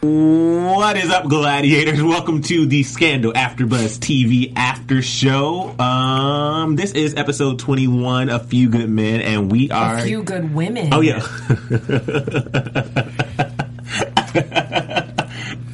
What is up, gladiators? Welcome to the Scandal AfterBuzz TV After Show. Um, this is episode twenty-one. A few good men, and we are A few good women. Oh yeah.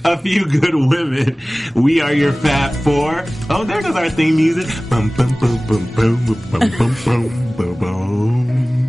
A few good women. We are your Fab Four. Oh, there goes our theme music. Bum, bum, bum, bum, bum, bum, bum, bum, bum, bum.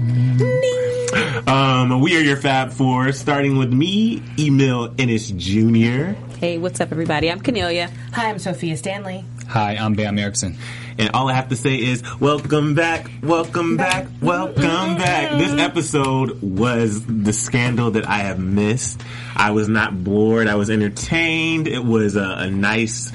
Um, we are your Fab Four, starting with me, Emil Ennis Jr. Hey, what's up, everybody? I'm Cornelia. Hi, I'm Sophia Stanley. Hi, I'm Bam Erickson. And all I have to say is, welcome back, welcome back, welcome back. This episode was the scandal that I have missed. I was not bored. I was entertained. It was a, a nice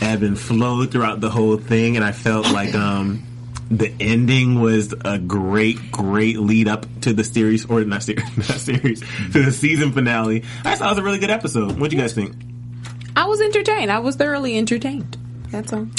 ebb and flow throughout the whole thing. And I felt like, um, the ending was a great, great lead up to the series, or not series, not series, to the season finale. I thought it was a really good episode. What do you guys think? I was entertained. I was thoroughly entertained. That's all.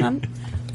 Um,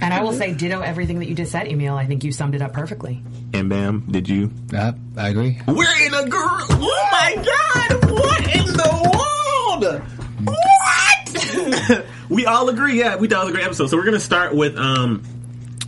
And I will say ditto everything that you just said, Emil. I think you summed it up perfectly. And bam, did you? Uh, I agree. We're in a group. Oh my god! What in the world? What? we all agree. Yeah, we thought it was a great episode. So we're gonna start with um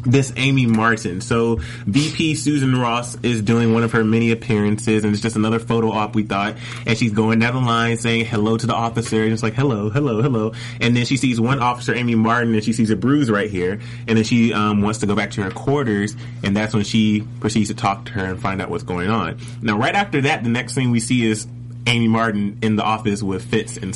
this Amy Martin. So VP Susan Ross is doing one of her many appearances, and it's just another photo op. We thought, and she's going down the line saying hello to the officer, and it's like hello, hello, hello. And then she sees one officer, Amy Martin, and she sees a bruise right here, and then she um, wants to go back to her quarters, and that's when she proceeds to talk to her and find out what's going on. Now, right after that, the next thing we see is Amy Martin in the office with Fitz and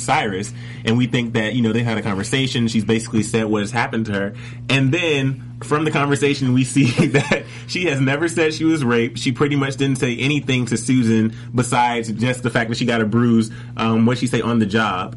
Cyrus, and we think that you know they had a conversation. She's basically said what has happened to her, and then from the conversation we see that she has never said she was raped. She pretty much didn't say anything to Susan besides just the fact that she got a bruise. Um, what she say on the job.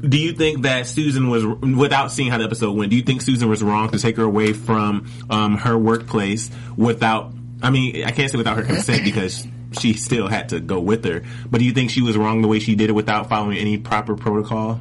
Do you think that Susan was, without seeing how the episode went, do you think Susan was wrong to take her away from um, her workplace without? I mean, I can't say without her consent because she still had to go with her. But do you think she was wrong the way she did it without following any proper protocol?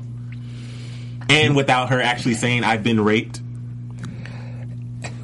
And without her actually saying, I've been raped?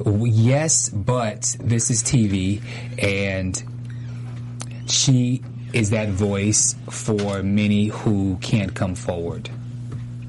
Yes, but this is TV, and she is that voice for many who can't come forward.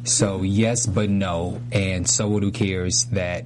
So yes, but no, and so who cares that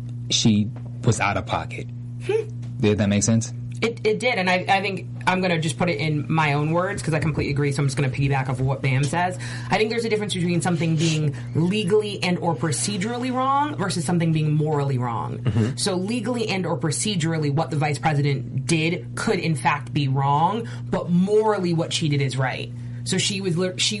she was out of pocket? Hmm. Did that make sense? It, it did, and I, I think I'm going to just put it in my own words because I completely agree. So I'm just going to piggyback off of what Bam says. I think there's a difference between something being legally and or procedurally wrong versus something being morally wrong. Mm-hmm. So legally and or procedurally, what the vice president did could in fact be wrong, but morally, what she did is right. So she was she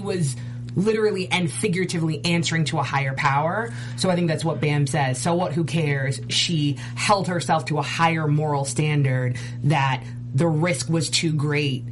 was literally and figuratively answering to a higher power. So I think that's what Bam says. So what? Who cares? She held herself to a higher moral standard that the risk was too great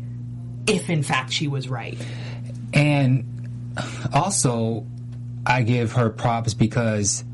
if in fact she was right. And also, I give her props because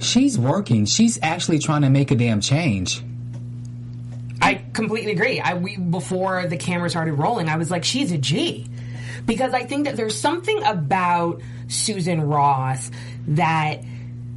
she's working. She's actually trying to make a damn change. I completely agree. I we before the camera started rolling, I was like, she's a G. Because I think that there's something about Susan Ross that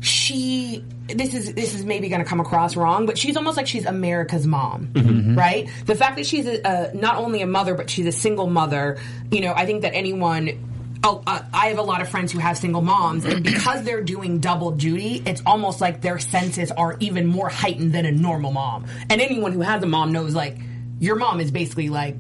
she this is this is maybe going to come across wrong, but she's almost like she's America's mom, right? The fact that she's a, a, not only a mother, but she's a single mother. You know, I think that anyone. Oh, uh, I have a lot of friends who have single moms, and because they're doing double duty, it's almost like their senses are even more heightened than a normal mom. And anyone who has a mom knows, like, your mom is basically like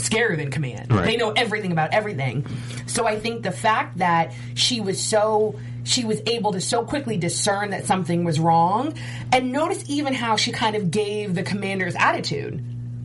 scarier than command. Right. They know everything about everything. So I think the fact that she was so she was able to so quickly discern that something was wrong and notice even how she kind of gave the commander's attitude.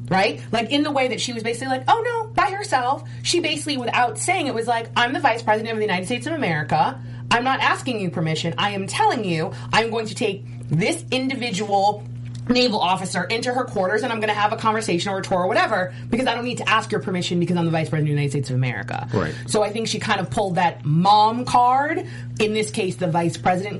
Right? Like in the way that she was basically like, oh no, by herself. She basically, without saying it, was like, I'm the vice president of the United States of America. I'm not asking you permission. I am telling you, I'm going to take this individual naval officer into her quarters and I'm going to have a conversation or a tour or whatever because I don't need to ask your permission because I'm the vice president of the United States of America. Right. So I think she kind of pulled that mom card, in this case the vice president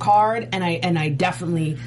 card, and I and I definitely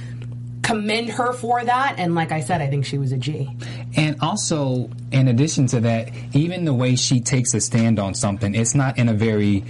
commend her for that and like I said I think she was a G. And also, in addition to that, even the way she takes a stand on something, it's not in a very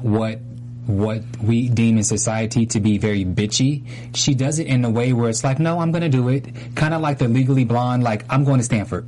what what we deem in society to be very bitchy. She does it in a way where it's like, no, I'm going to do it. Kind of like the legally blonde, like I'm going to Stanford.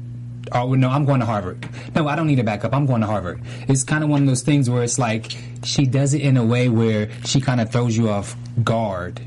Or no, I'm going to Harvard. No, I don't need a backup. I'm going to Harvard. It's kind of one of those things where it's like she does it in a way where she kind of throws you off guard.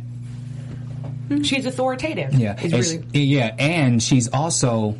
She's authoritative. Yeah, and really she- yeah, and she's also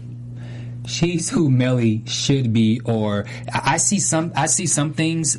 she's who Mellie should be. Or I see some I see some things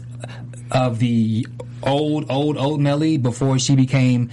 of the old old old Mellie before she became,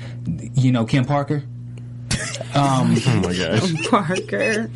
you know, Kim Parker. Um, Oh my gosh. Parker.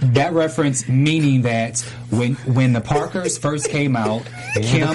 that reference meaning that when when the Parkers first came out, Kim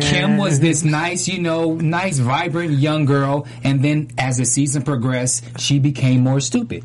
Kim was this nice, you know, nice, vibrant young girl, and then as the season progressed, she became more stupid.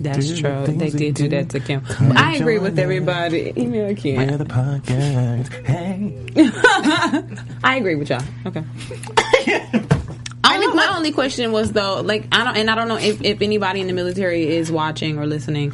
That's true. things They did do that to Kim. I agree with everybody. Email Kim. the podcast. Hey. I agree with y'all. Okay. only, my only question was though, like I don't, and I don't know if, if anybody in the military is watching or listening.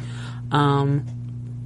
Um,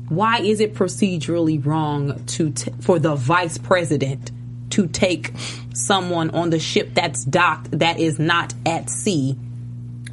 why is it procedurally wrong to t- for the vice president to take someone on the ship that's docked that is not at sea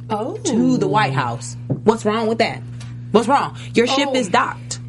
oh. to the White House? What's wrong with that? What's wrong? Your ship Oh. is docked.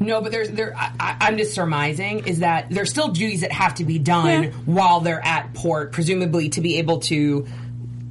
No, but there's there. I, I'm just surmising is that there's still duties that have to be done Yeah. while they're at port, presumably to be able to.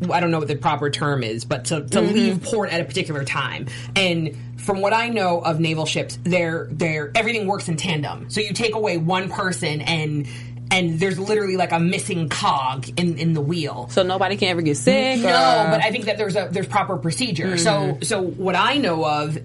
I don't know what the proper term is, but to, to Mm-hmm. leave port at a particular time. And from what I know of naval ships, they're they're everything works in tandem. So you take away one person and. And there's literally like a missing cog in, in the wheel. So nobody can ever get sick. No, or- but I think that there's a there's proper procedure. So Mm-hmm. so what I know of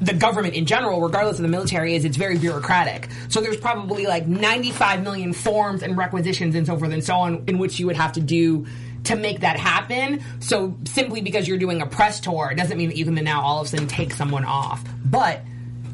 the government in general, regardless of the military, is it's very bureaucratic. So there's probably like 95 million forms and requisitions and so forth and so on in which you would have to do to make that happen. So simply because you're doing a press tour it doesn't mean that you can then now all of a sudden take someone off. But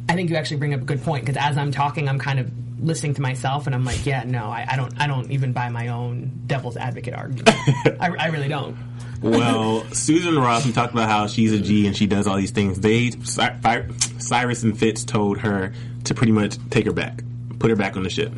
I think you actually bring up a good point because as I'm talking, I'm kind of listening to myself and I'm like, yeah, no, I, I don't, I don't even buy my own devil's advocate argument. I, I really don't. Well, Susan Ross, we talked about how she's a G and she does all these things. They, Cyrus and Fitz told her to pretty much take her back, put her back on the ship.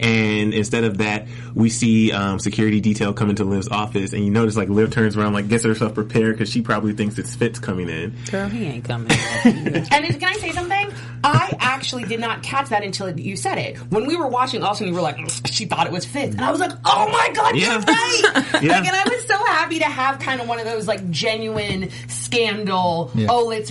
And instead of that, we see um, security detail come into Liv's office, and you notice like Liv turns around, like gets herself prepared because she probably thinks it's Fitz coming in. Girl, he ain't coming. And is- can I say something? I actually did not catch that until you said it. When we were watching, also, you were like, "Mm, she thought it was Fitz. And I was like, oh my God, Yeah. you're right. Yeah. Like, and I was so happy to have kind of one of those like genuine scandal, Yeah. oh, it's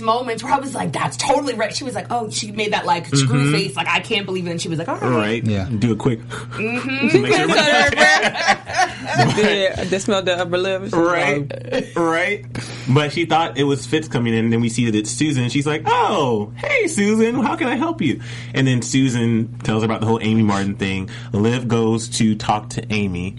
moments where I was like, that's totally right. She was like, oh, she made that like screw face, like, I can't believe it. And she was like, all right. Right? Yeah. Do a quick. Mm-hmm. to make sure- yeah, they smelled the upper lip. right, right. But she thought it was Fitz coming in, and then we see that it's Susan. She's like, "Oh, hey, Susan, how can I help you?" And then Susan tells her about the whole Amy Martin thing. Liv goes to talk to Amy.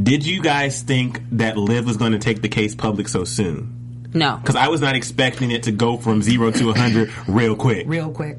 Did you guys think that Liv was going to take the case public so soon? No, Because I was not expecting it to go from zero to a hundred real quick. Real quick.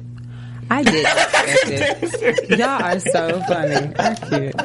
I did. expect it. y'all are so funny. I cute.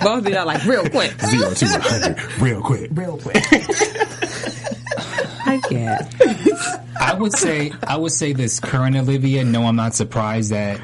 Both of y'all like real quick. Zero to hundred real quick. Real quick. I can't. I would say I would say this current Olivia. No, I'm not surprised that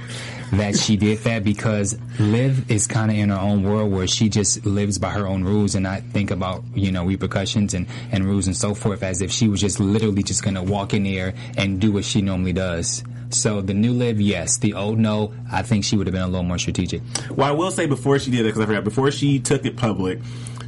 that she did that because Liv is kind of in her own world where she just lives by her own rules and not think about you know repercussions and and rules and so forth as if she was just literally just gonna walk in there and do what she normally does. So the new Liv, yes. The old no, I think she would have been a little more strategic. Well, I will say before she did it, because I forgot, before she took it public,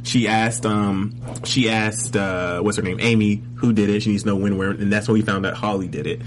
she asked, um, she asked, uh, what's her name? Amy, who did it. She needs to know when, where, and that's when we found out Hawley did it.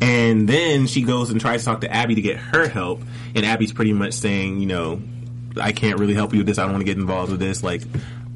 And then she goes and tries to talk to Abby to get her help, and Abby's pretty much saying, you know, I can't really help you with this. I don't want to get involved with this. Like,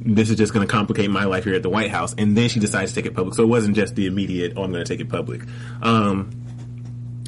this is just going to complicate my life here at the White House. And then she decides to take it public. So it wasn't just the immediate, oh, I'm going to take it public. Um,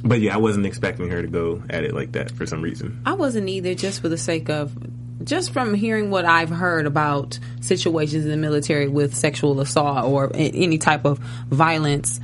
But yeah, I wasn't expecting her to go at it like that for some reason. I wasn't either, just for the sake of, just from hearing what I've heard about situations in the military with sexual assault or any type of violence,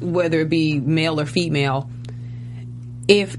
whether it be male or female. If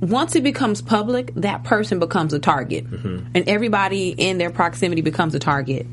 once it becomes public, that person becomes a target, mm-hmm. and everybody in their proximity becomes a target.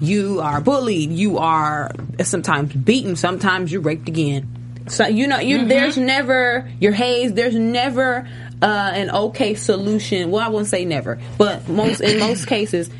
You are bullied. You are sometimes beaten. Sometimes you're raped again. So you know, you there's never your haze. There's never uh, an okay solution. Well, I wouldn't say never, but most in most cases,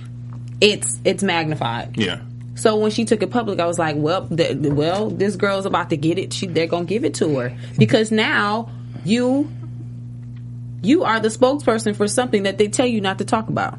it's it's magnified. Yeah. So when she took it public, I was like, well, th- well, this girl's about to get it. She they're gonna give it to her because now you you are the spokesperson for something that they tell you not to talk about.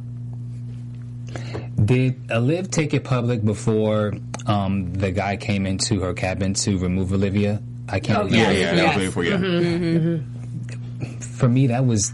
Did Olive take it public before um, the guy came into her cabin to remove Olivia? I can't Oh, remember. Yeah, yeah, that yes. was way before. Yeah, Mm-hmm. For me, that was.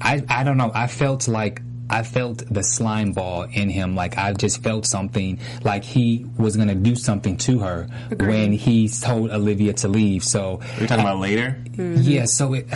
I I don't know. I felt like I felt the slime ball in him. Like I just felt something. Like he was gonna do something to her when he told Olivia to leave. So we're talking about later. Yeah, so it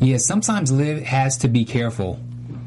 yeah, sometimes Liv has to be careful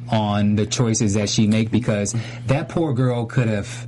on the choices that she make because that poor girl could have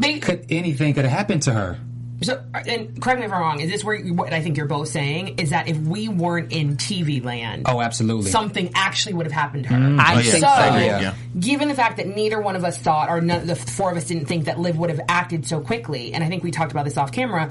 They, could anything could have happened to her. So, and correct me if I'm wrong. Is this where you, what I think you're both saying is that if we weren't in TV land, Oh, absolutely. something actually would have happened to her. I Oh, yeah. think So, so. Yeah. Yeah. given the fact that neither one of us thought, or none, the four of us didn't think that Liv would have acted so quickly, and I think we talked about this off camera.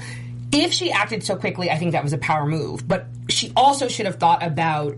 If she acted so quickly, I think that was a power move. But she also should have thought about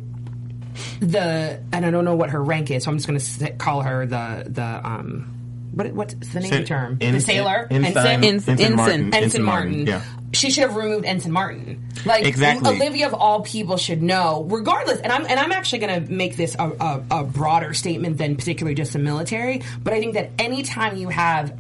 the, and I don't know what her rank is, so I'm just going to call her the the um, what what's the name of the term? the Ensign- sailor, Ensign, Ensign. Ensign Martin. Ensign. Ensign Martin. Yeah. She should have removed Ensign Martin. Like Exactly. Olivia of all people should know, regardless. And I'm and I'm actually going to make this a, a, a broader statement than particularly just the military. But I think that anytime you have.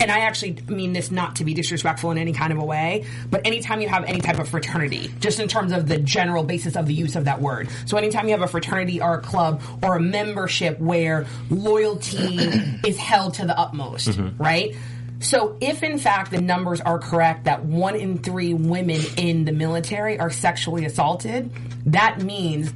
And I actually mean this not to be disrespectful in any kind of a way, but anytime you have any type of fraternity, just in terms of the general basis of the use of that word. So anytime you have a fraternity or a club or a membership where loyalty is held to the utmost, mm-hmm. right? So, if in fact the numbers are correct that one in three women in the military are sexually assaulted, that means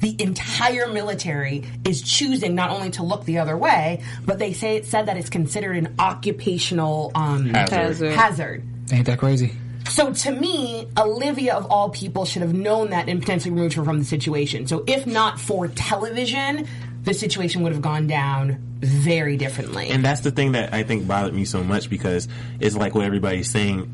the entire military is choosing not only to look the other way, but they say it said that it's considered an occupational um, Hazard. hazard. Ain't that crazy? So to me, Olivia of all people should have known that and potentially removed her from the situation. So if not for television, the situation would have gone down very differently. And that's the thing that I think bothered me so much because it's like what everybody's saying.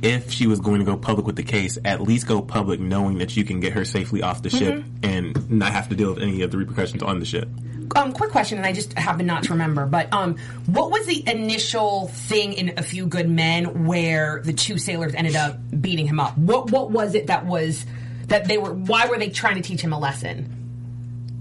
If she was going to go public with the case, at least go public knowing that you can get her safely off the ship Mm-hmm. and not have to deal with any of the repercussions on the ship. um, quick question, and I just happen not to remember, but um, what was the initial thing in A Few Good Men where the two sailors ended up beating him up? What what was it that was that they were? Why were they trying to teach him a lesson?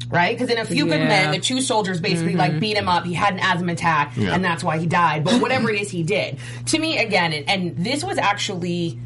Right, because in A Few Good Men, the two soldiers basically like mm-hmm. beat him up. He had an asthma attack, Yeah. and that's why he died. But whatever it is, he did. To me, again, and, and this was actually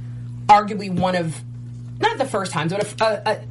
arguably one of not the first times, but a, a, a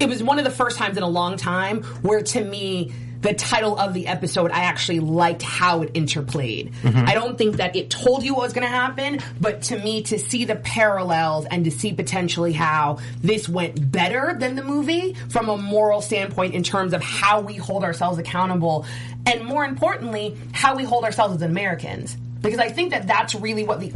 it was one of the first times in a long time where to me the title of the episode I actually liked how it interplayed. Mm-hmm. I don't think that it told you what was going to happen, but to me to see the parallels and to see potentially how this went better than the movie from a moral standpoint in terms of how we hold ourselves accountable and more importantly how we hold ourselves as Americans because I think that that's really what the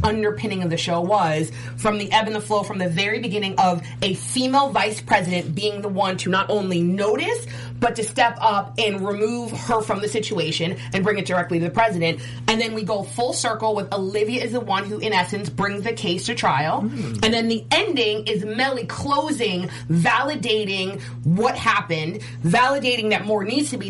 underpinning of the show was from the ebb and the flow from the very beginning of a female vice president being the one to not only notice but to step up and remove her from the situation and bring it directly to the president. And then we go full circle with Olivia is the one who in essence brings the case to trial. Mm. And then the ending is Mellie closing validating what happened validating that more needs to be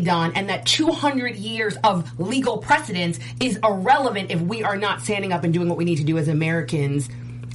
done and that 200 years of legal precedence is irrelevant if we are not standing up and doing what we need to do as Americans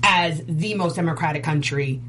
as the most democratic country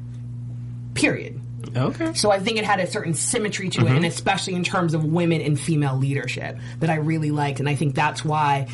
period Okay. so I think it had a certain symmetry to it, mm-hmm. and especially in terms of women and female leadership that I really liked, and I think that's why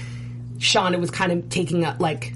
Shonda was kind of taking a like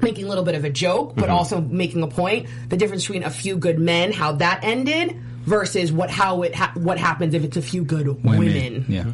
making a little bit of a joke, but mm-hmm. also making a point. The difference between a few good men, how that ended, versus what how it ha- what happens if it's a few good women. Yeah.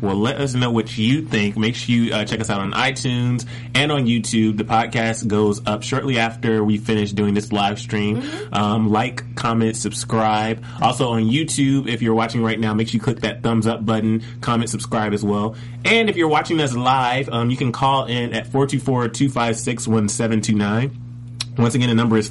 Well, let us know what you think. Make sure you uh, check us out on iTunes and on YouTube. The podcast goes up shortly after we finish doing this live stream. Um, like, comment, subscribe. Also on YouTube, if you're watching right now, make sure you click that thumbs up button, comment, subscribe as well. And if you're watching us live, um, you can call in at 424 256 1729. Once again, the number is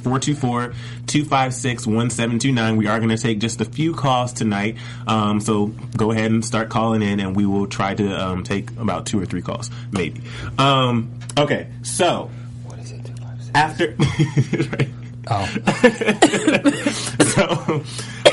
424-256-1729. We are going to take just a few calls tonight. Um, so go ahead and start calling in and we will try to um, take about two or three calls, maybe. Um, okay, so What is it? After... right. Oh, so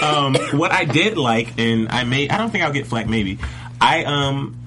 um, what I did like, and I may, I don't think I'll get flack. Maybe I um,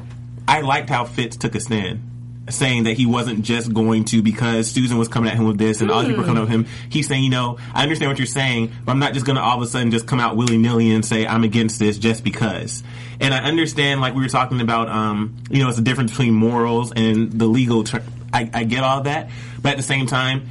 I liked how Fitz took a stand, saying that he wasn't just going to because Susan was coming at him with this and all the people were coming at him. He's saying, you know, I understand what you're saying, but I'm not just going to all of a sudden just come out willy nilly and say I'm against this just because. And I understand, like we were talking about, um, you know, it's the difference between morals and the legal. Ter- I, I get all that, but at the same time,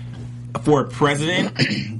for a president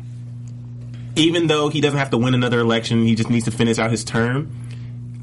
even though he doesn't have to win another election, he just needs to finish out his term.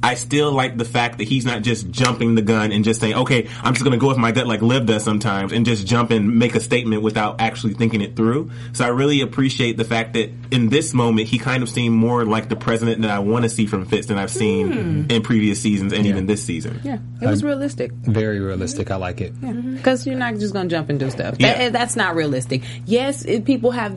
I still like the fact that he's not just jumping the gun and just saying, okay, I'm just going to go with my gut like Liv does sometimes and just jump and make a statement without actually thinking it through. So I really appreciate the fact that in this moment, he kind of seemed more like the president that I want to see from Fitz than I've seen hmm. in previous seasons and even this season. Yeah, it was realistic. very realistic. I like it. Because you're not just going to jump and do stuff. Yeah. That, that's not realistic. Yes, it, people have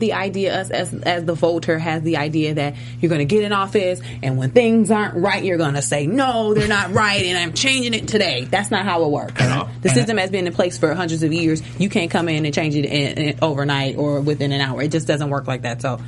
the idea, us as, as the voter has the idea that you're going to get in office and when things aren't right, you're going to say, no, they're not right and I'm changing it today. That's not how it works. The system has been in place for hundreds of years. You can't come in and change it in, in, overnight or within an hour. It just doesn't work like that. So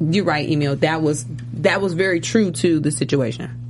you're right, Emil. That was, that was very true to the situation.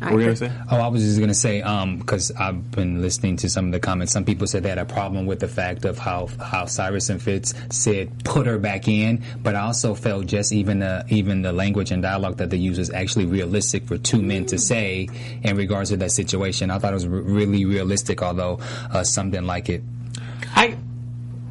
What were you going to say? Oh, I was just gonna say, um, because I've been listening to some of the comments. Some people said they had a problem with the fact of how how Cyrus and Fitz said put her back in, but I also felt just even the even the language and dialogue that they use was actually realistic for two men to say in regards to that situation. I thought it was re- really realistic, although uh, some didn't like it. I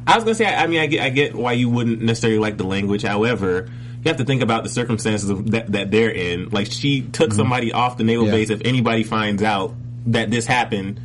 I was gonna say I, I mean I get I get why you wouldn't necessarily like the language. However, you have to think about the circumstances of that, that they're in. Like she took somebody off the naval Yeah. base. If anybody finds out that this happened,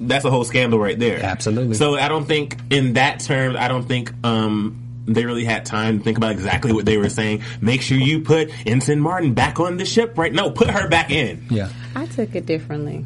that's a whole scandal right there. Absolutely. So I don't think in that term, I don't think um they really had time to think about exactly what they were saying. Make sure you put Ensign Martin back on the ship right No, put her back in. Yeah. I took it differently.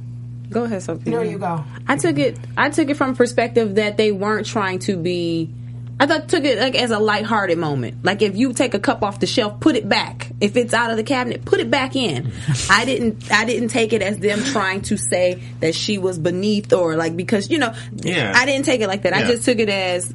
Go ahead, Sophie. No, you go. I took it. I took it from perspective that they weren't trying to be. I thought took it like as a lighthearted moment. Like if you take a cup off the shelf, put it back. If it's out of the cabinet, put it back in. I didn't. I didn't take it as them trying to say that she was beneath or like because you know. Yeah. I didn't take it like that. I just took it as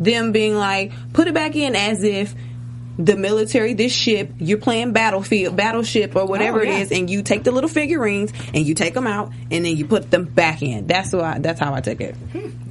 them being like, put it back in as if the military, this ship, you're playing battlefield, battleship, or whatever Oh, yeah. it is, and you take the little figurines and you take them out and then you put them back in. That's why. That's how I took it.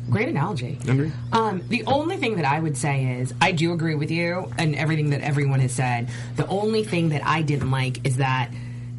Great analogy. Agree. Um, the only thing that I would say is I do agree with you and everything that everyone has said. The only thing that I didn't like is that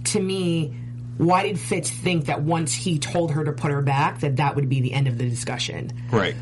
to me, why did Fitz think that once he told her to put her back, that that would be the end of the discussion? Right.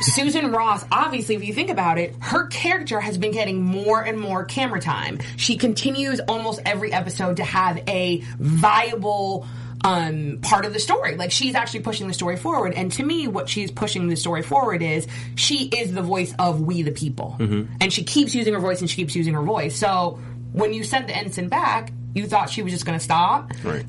Susan Ross, obviously, if you think about it, her character has been getting more and more camera time. She continues almost every episode to have a viable um, part of the story. Like she's actually pushing the story forward. And to me, what she's pushing the story forward is she is the voice of we the people, and she keeps using her voice and she keeps using her voice. So when you send the ensign back. You thought she was just going to stop. Right.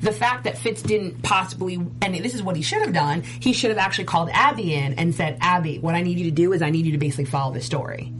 The fact that Fitz didn't possibly, and this is what he should have done, he should have actually called Abby in and said, Abby, what I need you to do is I need you to basically follow this story.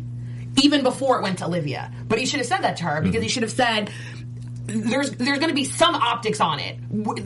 Even before it went to Olivia. But he should have said that to her because mm-hmm. he should have said, there's there's going to be some optics on it,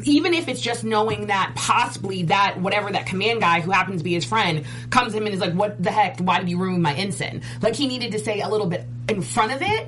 even if it's just knowing that possibly that whatever that command guy who happens to be his friend comes to him and is like, "What the heck? Why did you ruin my ensign?" Like he needed to say a little bit in front of it,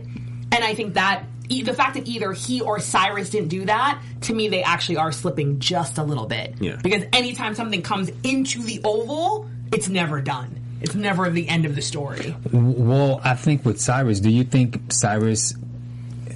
and I think that e- the fact that either he or Cyrus didn't do that, to me, they actually are slipping just a little bit. Yeah. Because anytime something comes into the oval, it's never done. It's never the end of the story. Well, I think with Cyrus, do you think Cyrus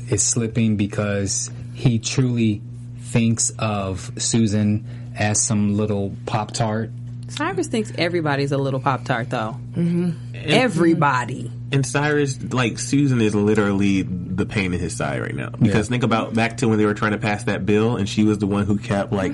is slipping because he truly thinks of Susan as some little Pop Tart? Cyrus thinks everybody's a little pop tart, though. Mm-hmm. Everybody. And Cyrus, like Susan, is literally the pain in his side right now. Because Yeah. think about back to when they were trying to pass that bill, and she was the one who kept like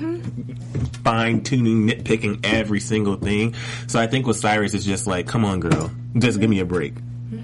fine tuning, nitpicking every single thing. So I think with Cyrus is just like, come on, girl, just give me a break,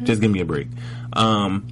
just give me a break. Um,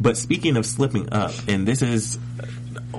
but speaking of slipping up, and this is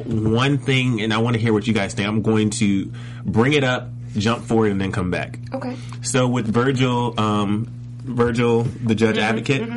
one thing, and I want to hear what you guys think. I'm going to bring it up, jump forward, and then come back. Okay. So with Virgil, um, Virgil, the judge advocate.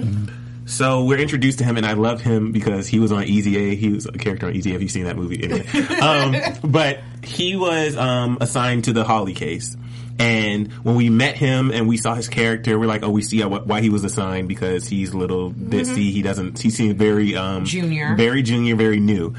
So we're introduced to him, and I love him because he was on Easy A. He was a character on Easy A. If you've seen that movie, anyway. um, but he was um, assigned to the Hawley case. And when we met him and we saw his character, we're like, oh, we see why he was assigned because he's a little ditzy. He doesn't. He seems very um, Junior. very junior, very new,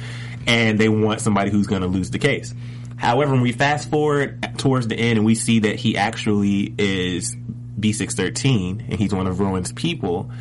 and they want somebody who's going to lose the case. However, when we fast forward towards the end and we see that he actually is B613 and he's one of Rowan's people,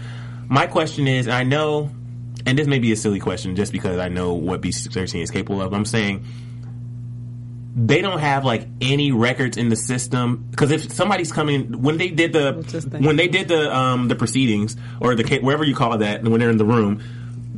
my question is, I know, and this may be a silly question just because I know what B613 is capable of. I'm saying they don't have like any records in the system because if somebody's coming when they did the when they did the um the proceedings or the wherever you call that when they're in the room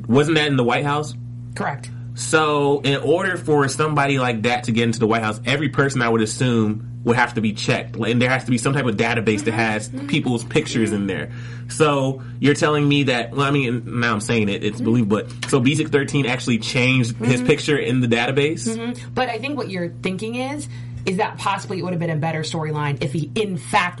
wasn't that in the White House? Correct. So, in order for somebody like that to get into the White House, every person I would assume would have to be checked, and there has to be some type of database that has people's pictures in there. So, you're telling me that? Well, I mean, now I'm saying it; it's believable. But so, B613 actually changed his mm-hmm. picture in the database. Mm-hmm. But I think what you're thinking is is that possibly it would have been a better storyline if he in fact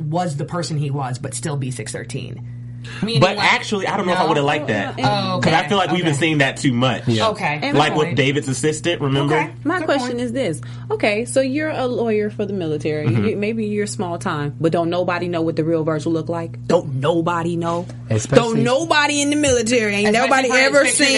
was the person he was, but still B613. Meaning, But like- actually, I don't know if I would have liked that Oh, because I feel like we've been seeing that too much. Okay. And Like with. David's assistant, remember? Okay. My Good question point. is this: Okay, so you're a lawyer for the military. Mm-hmm. You- maybe you're small time, but don't nobody know what the real Virgil look like? Don't nobody know? Especially- don't nobody in the military ain't nobody ever seen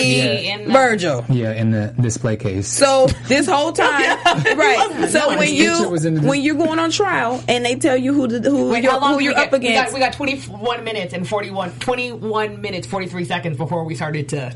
be in the- Virgil. Yeah, in the display case. So this whole time, right? So No, when you picture was in the- when you're going on trial and they tell you who the, who Wait, you're, how long who you're we up get? We got, against, we got 21 minutes and 41, 21 minutes, 43 seconds before we started to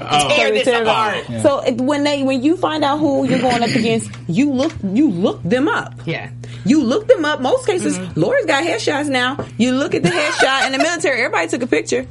oh. tear this Tear apart. apart. So when they when you find out who you're going up against, you look you look them up. Yeah. You look them up. Most cases, mm-hmm. lawyers got headshots now. You look at the headshot in the military. Everybody took a picture.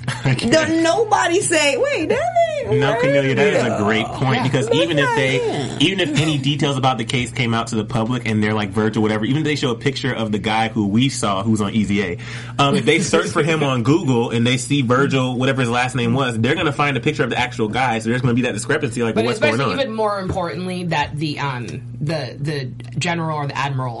Don't nobody say, "Wait, that ain't No, right." Cornelia, that is a great point because Look even if at they, him. even if any details about the case came out to the public and they're like Virgil, whatever, even if they show a picture of the guy who we saw who's on Easy A, um, if they search for him on Google and they see Virgil, whatever his last name was, they're going to find a picture of the actual guy. So there's going to be that discrepancy, like, But well, what's going especially on? even more importantly, that the um the the general or the admiral,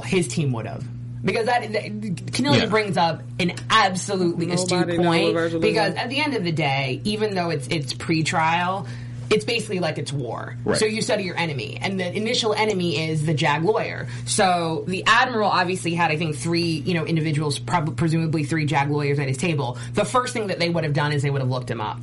his team would have. Because that, that Cornelia Yeah. brings up an absolutely astute Nobody know what point. Because at the end of the day, even though it's it's pre-trial, it's basically like it's war. Right. So you study your enemy, and the initial enemy is the JAG lawyer. So the admiral obviously had, I think, three you know individuals, prob- presumably three JAG lawyers at his table. The first thing that they would have done is they would have looked him up.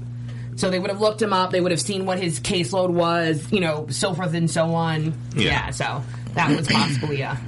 So they would have looked him up. They would have seen what his caseload was, you know, so forth and so on. Yeah. Yeah. so that was possibly a.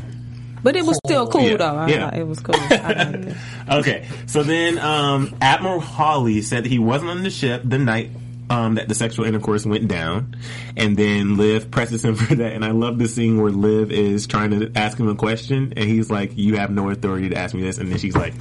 But it was still cool Yeah. though. I, Yeah. It was cool. It. Okay, so then um, Admiral Hawley said that he wasn't on the ship the night um, that the sexual intercourse went down, and then Liv presses him for that. And I love the scene where Liv is trying to ask him a question, and he's like, "You have no authority to ask me this," and then she's like,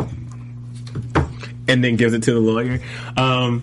and then gives it to the lawyer. Um,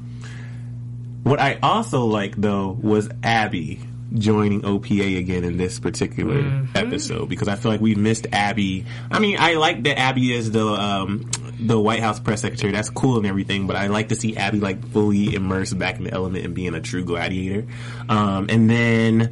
what I also like though was Abby joining OPA again in this particular episode because I feel like we missed Abby. I mean, I like that Abby is the um, the White House press secretary. That's cool and everything, but I like to see Abby like fully immersed back in the element and being a true gladiator. Um, and then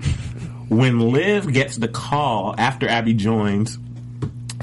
when Liv gets the call after Abby joins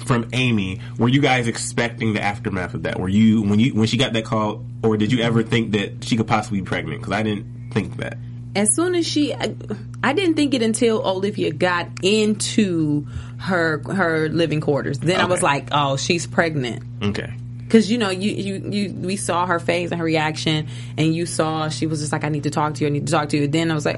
from Amy, were you guys expecting the aftermath of that? Were you when you when she got that call, or did you ever think that she could possibly be pregnant? Because I didn't think that. As soon as she I, I didn't think it until Olivia got into her her living quarters. Then I was like, "Oh, she's pregnant." Okay. Cuz you know, you, you you we saw her face and her reaction and you saw she was just like, "I need to talk to you. I need to talk to you." Then I was like,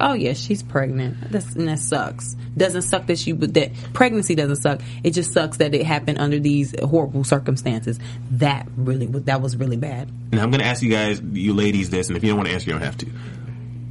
"Oh, yeah, she's pregnant." That's and that sucks. Doesn't suck that she but that pregnancy doesn't suck. It just sucks that it happened under these horrible circumstances. That really was that was really bad. Now I'm going to ask you guys, you ladies, this, and if you don't want to answer, you don't have to.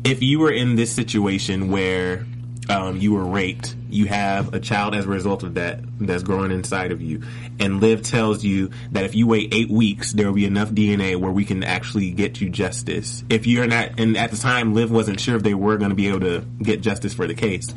If you were in this situation where um, you were raped, you have a child as a result of that that's growing inside of you, and Liv tells you that if you wait eight weeks, there will be enough DNA where we can actually get you justice. If you're not, and at the time, Liv wasn't sure if they were going to be able to get justice for the case.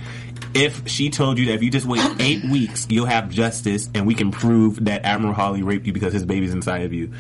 if she told you that if you just wait eight weeks, you'll have justice and we can prove that Admiral Hawley raped you because his baby's inside of you,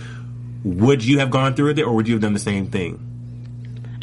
would you have gone through with it or would you have done the same thing?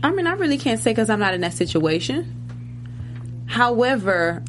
I mean, I really can't say because I'm not in that situation. However,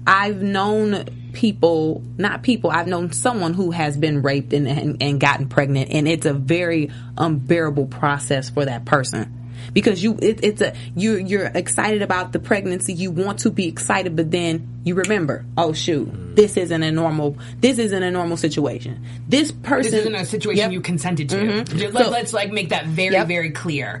I've known people, not people, I've known someone who has been raped and, and, and gotten pregnant, and it's a very unbearable process for that person because you it, it's a you you're excited about the pregnancy you want to be excited but then you remember oh shoot this isn't a normal this isn't a normal situation this person This isn't a situation Yep. you consented to. Mhm. Let, So- us like make that very, Yep. very clear.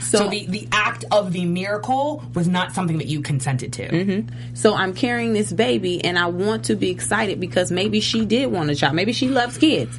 So, So- the, the act of the miracle was not something that you consented to. Mm-hmm. So I'm carrying this baby and I want to be excited because maybe she did want a child. Maybe she loves kids,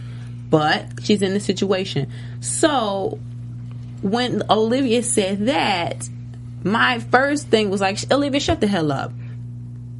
but she's in this situation. So when Olivia said that, my first thing was like, Olivia, shut the hell up.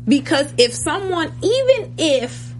Because if someone, even if,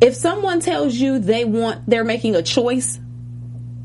if someone tells you they want, they're making a choice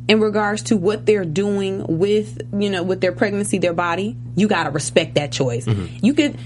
in regards to what they're doing with you know with their pregnancy their body you got to respect that choice mm-hmm. you could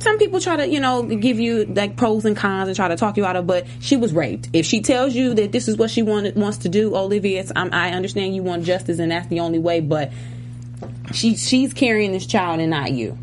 some people try to you know give you like pros and cons and try to talk you out of but she was raped. If she tells you that this is what she wanted, wants to do olivia it's, I'm, i understand you want justice and that's the only way but she she's carrying this child and not you.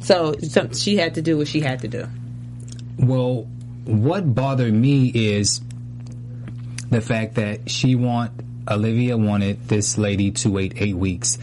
So, so she had to do what she had to do. Well, what bothered me is the fact that she want Olivia wanted this lady to wait eight weeks.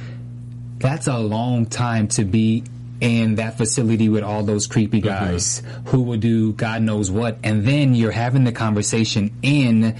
That's a long time to be in that facility with all those creepy mm-hmm. guys who will do God knows what, and then you're having the conversation in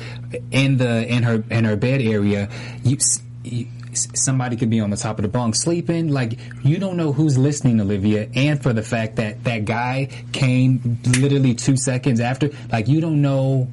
in the in her in her bed area. You. you Somebody could be on the top of the bunk sleeping. Like you don't know who's listening, Olivia. And for the fact that that guy came literally two seconds after, like you don't know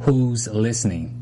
who's listening.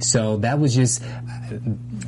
So that was just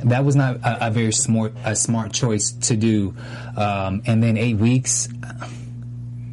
that was not a, a very smart a smart choice to do. Um, and then eight weeks,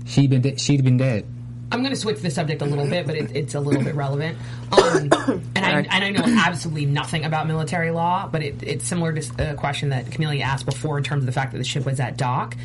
she been de- she'd been dead. I'm going to switch the subject a little bit, but it, it's a little bit relevant. Um, and, I, and I know absolutely nothing about military law, but it, it's similar to a question that Camelia asked before in terms of the fact that the ship was at dock.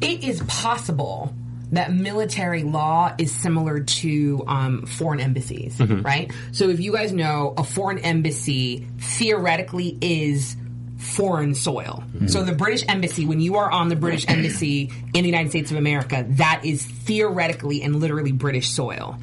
It is possible that military law is similar to um, foreign embassies, right? So if you guys know, a foreign embassy theoretically is foreign soil. So the British embassy, when you are on the British embassy in the United States of America, that is theoretically and literally British soil.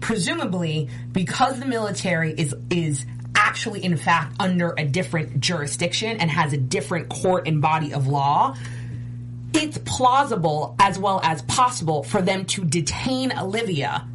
Presumably, because the military is is actually in fact under a different jurisdiction and has a different court and body of law, it's plausible as well as possible for them to detain Olivia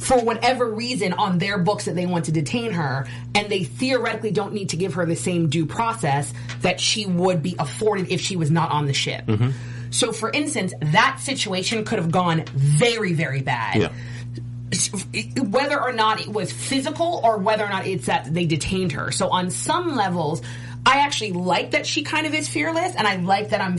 for whatever reason on their books that they want to detain her, and they theoretically don't need to give her the same due process that she would be afforded if she was not on the ship. Mm-hmm. So, for instance, that situation could have gone very, very bad. Yeah. Whether or not it was physical or whether or not it's that they detained her. So, on some levels, I actually like that she kind of is fearless, and I like that I'm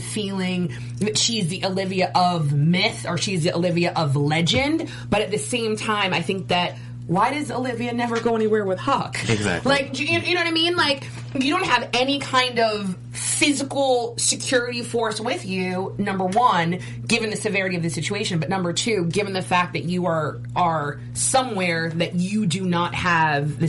feeling that she's the Olivia of myth or she's the Olivia of legend. But at the same time, I think that why does Olivia never go anywhere with Huck? Exactly. Like, you, you know what I mean? Like, you don't have any kind of physical security force with you. Number one, given the severity of the situation, but number two, given the fact that you are are somewhere that you do not have the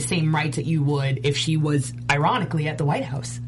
same rights that you would if she was, ironically, at the White House.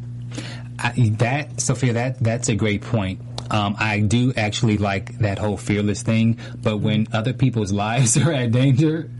I, that Sophia, that that's a great point. Um, I do actually like that whole fearless thing, but when other people's lives are at danger,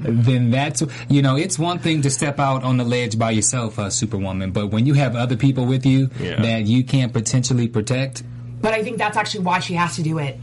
then that's you know it's one thing to step out on the ledge by yourself, uh, Superwoman, but when you have other people with you Yeah. that you can't potentially protect, But I think that's actually why she has to do it.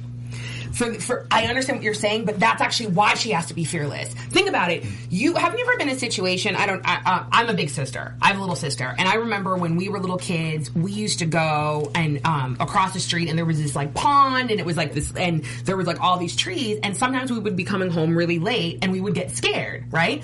For, for I understand what you're saying, but that's actually why she has to be fearless. Think about it. You have you ever been in a situation? I don't. I, uh, I'm a big sister. I have a little sister, and I remember when we were little kids, we used to go and um, across the street, and there was this like pond, and it was like this, and there was like all these trees, and sometimes we would be coming home really late, and we would get scared, right?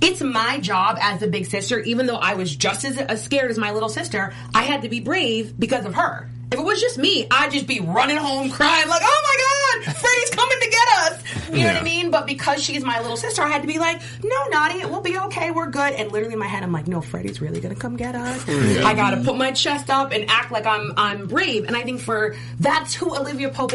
It's my job as the big sister, even though I was just as, as scared as my little sister, I had to be brave because of her. If it was just me, I'd just be running home crying like, oh my god, Freddy's coming to get us. You know what I mean? But because she's my little sister, I had to be like, no, Naughty, it will be okay, we're good. And literally in my head, I'm like, no, Freddie's really gonna come get us. I gotta put my chest up and act like I'm I'm brave. And I think for that's who Olivia Pope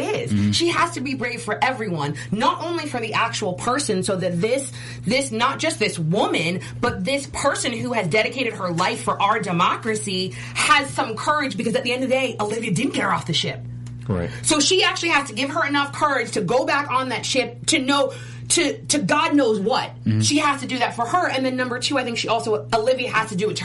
is. Mm-hmm. She has to be brave for everyone, not only for the actual person, so that this this not just this woman, but this person who has dedicated her life for our democracy has some courage. Because at the end of the day, Olivia didn't get her off the ship. Right. So she actually has to give her enough courage to go back on that ship to know to to God knows what. Mm-hmm. She has to do that for her. And then number two, I think she also Olivia has to do it to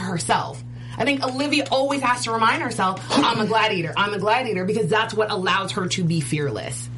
herself. I think Olivia always has to remind herself, I'm a gladiator. I'm a gladiator because that's what allows her to be fearless.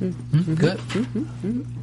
Good.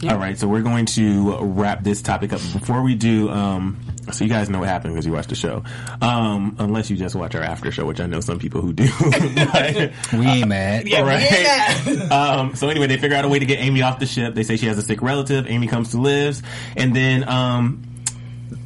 All right, so we're going to wrap this topic up. Before we do, um, so you guys know what happened because you watched the show, um, unless you just watch our after show, which I know some people who do. But- We ain't mad. Yeah, right. um, so anyway, they figure out a way to get Amy off the ship. They say she has a sick relative. Amy comes to lives, and then um,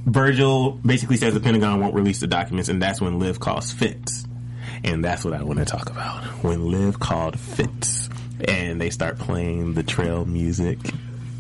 Virgil basically says the Pentagon won't release the documents, and that's when Liv calls Fitz, and that's what I want to talk about. When Liv called Fitz, and they start playing the trail music.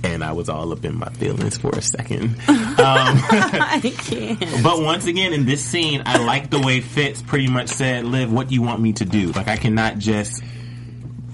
And I was all up in my feelings for a second. Um, I can't. But once again, in this scene, I like the way Fitz pretty much said, "Liv, what do you want me to do? Like, I cannot just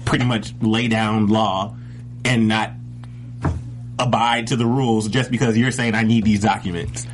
pretty much lay down law and not abide to the rules just because you're saying I need these documents."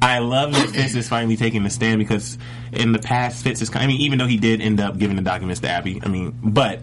I love that Fitz is finally taking the stand because in the past, Fitz is. I mean, even though he did end up giving the documents to Abby, I mean, but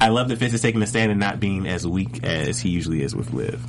I love that Fitz is taking the stand and not being as weak as he usually is with Liv.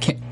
Can,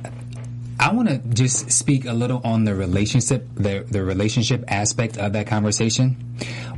I want to just speak a little on the relationship, the the relationship aspect of that conversation.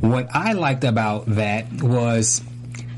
What I liked about that was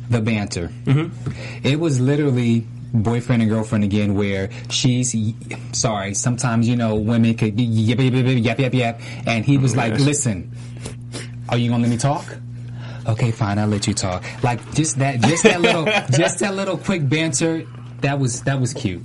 the banter. Mm-hmm. It was literally boyfriend and girlfriend again, where she's sorry. Sometimes you know women could be yap yap yap yap and he was oh like, Yes. "Listen, are you gonna let me talk?" Okay, fine, I'll let you talk. Like just that, just that little, just that little quick banter. That was that was cute.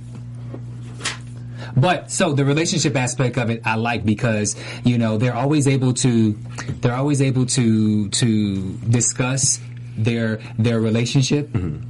But so the relationship aspect of it, I like because you know they're always able to, they're always able to to discuss their their relationship, mm-hmm.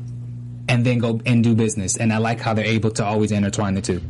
and then go and do business. And I like how they're able to always intertwine the two.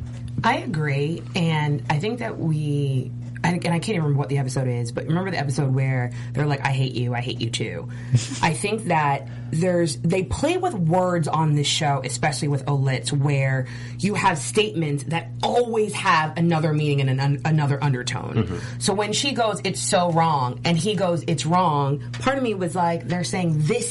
I agree, and I think that we. And and I can't even remember what the episode is, but remember the episode where they're like, "I hate you, I hate you too." I think that there's they play with words on this show, especially with Olitz, where you have statements that always have another meaning and an un- another undertone. Mm-hmm. So when she goes, "It's so wrong," and he goes, "It's wrong," part of me was like, they're saying this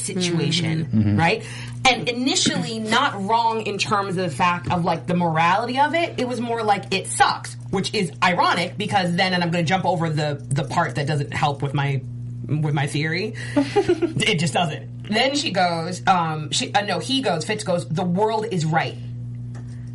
situation, mm-hmm. Mm-hmm. right? And initially, not wrong in terms of the fact of like the morality of it. It was more like it sucks, which is ironic because then, and I'm going to jump over the the part that doesn't help with my with my theory. it just doesn't. Then she goes, um, she uh, no, he goes, Fitz goes, the world is right.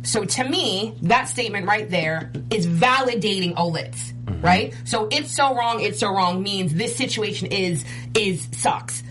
So to me, that statement right there is validating Olitz, right? So it's so wrong, it's so wrong means this situation is is sucks.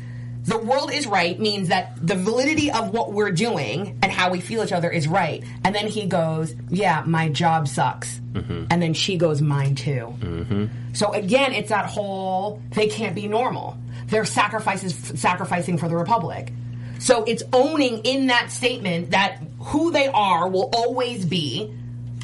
The world is right means that the validity of what we're doing and how we feel each other is right. And then he goes, "Yeah, my job sucks." Mm-hmm. And then she goes, "Mine too." Mm-hmm. So again, it's that whole they can't be normal. They're sacrifices sacrificing for the republic. So it's owning in that statement that who they are will always be,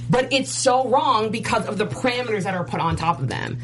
but it's so wrong because of the parameters that are put on top of them.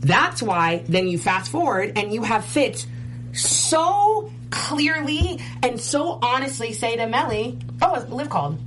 That's why then you fast forward and you have Fitz so clearly and so honestly say to Mellie, "Oh, it's Liv called."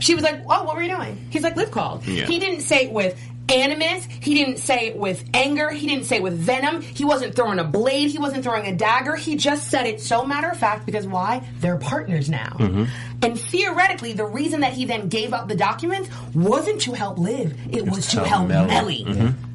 She was like, "Oh, what were you doing?" He's like, "Liv called." Yeah. He didn't say it with animus. He didn't say it with anger. He didn't say it with venom. He wasn't throwing a blade. He wasn't throwing a dagger. He just said it so matter of fact because why? They're partners now. Mm-hmm. And theoretically, the reason that he then gave up the documents wasn't to help Liv. It was to help Mellie. Mellie. Mm-hmm.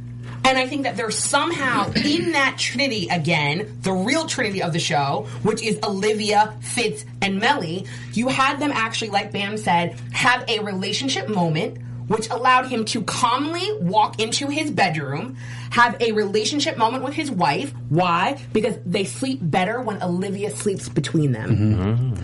And I think that there's somehow in that trinity again, the real trinity of the show, which is Olivia, Fitz, and Mellie, you had them actually, like Bam said, have a relationship moment, which allowed him to calmly walk into his bedroom, have a relationship moment with his wife. Why? Because they sleep better when Olivia sleeps between them.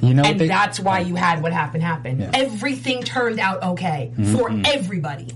You know, And they- that's why you had what happened happen. Everything turned out okay mm-hmm. for everybody.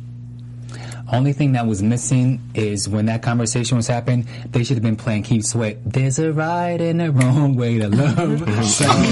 Only thing that was missing is when that conversation was happening, they should have been playing Keep Sweat. There's a right and a wrong way to love someone.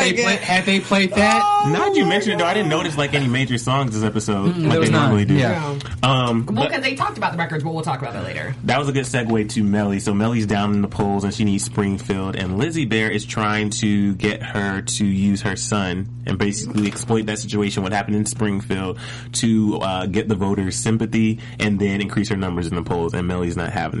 They play, had they played that, Now that you mention it, though, I didn't notice like any major songs this episode like they was none. normally do. Yeah. Um, Well, because they talked about the records, but we'll talk about that later. that was a good segue to Mellie. So Mellie's down in the polls and she needs Springfield, and Lizzie Bear is trying to get her to use her son and basically exploit that situation, what happened in Springfield, to uh, get the voters' sympathy and then increase her numbers in the polls. And Mellie's not having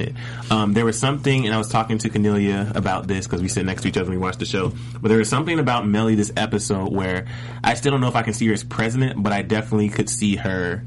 it. Um, there was something, and I was talking to Cornelia about this because we sit next to each other when we watch the show. But there was something about Mellie this episode where I still don't know if I can see her as president, but I definitely could see her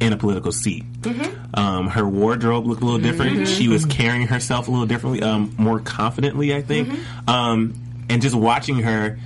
in a political seat. Um, her wardrobe looked a little different. She was carrying herself a little differently, um, more confidently, I think. Um, and just watching her,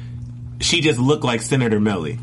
she just looked like Senator Mellie.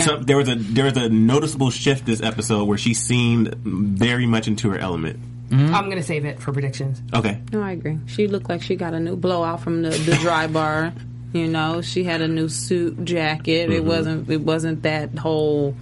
Some, there was a there was a noticeable shift this episode where she seemed very much into her element. I'm gonna save it for predictions. Okay, No, I agree. She looked like she got a new blowout from the, the dry bar. You know, she had a new suit jacket. It wasn't. It wasn't that whole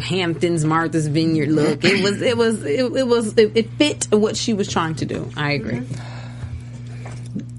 Hamptons Martha's Vineyard look. It was. It was. It, it was. It, it fit what she was trying to do. I agree.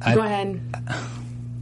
I, Go ahead.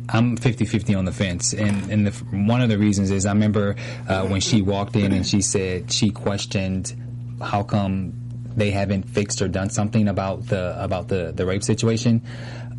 I'm 50-50 on the fence, and and the, one of the reasons is I remember uh, when she walked in and she said she questioned how come they haven't fixed or done something about the about the the rape situation.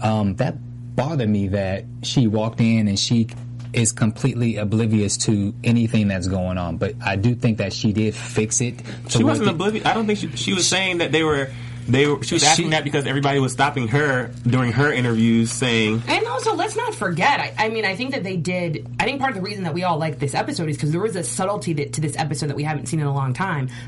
Um, that bothered me that she walked in and she is completely oblivious to anything that's going on. But I do think that she did fix it. she wasn't the- oblivious. I don't think she, she was saying that they were. They were, she was asking She- that because everybody was stopping her during her interviews, saying, And also, let's not forget. I, I mean, I think that they did. I think part of the reason that we all like this episode is because there was a subtlety that, to this episode that we haven't seen in a long time.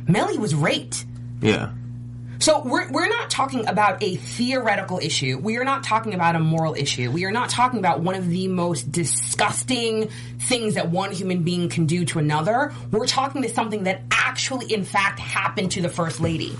Mellie was raped. "Yeah, So we're, we're not talking about a theoretical issue. We are not talking about a moral issue. We are not talking about one of the most disgusting things that one human being can do to another. We're talking to something that actually, in fact, happened to the first lady.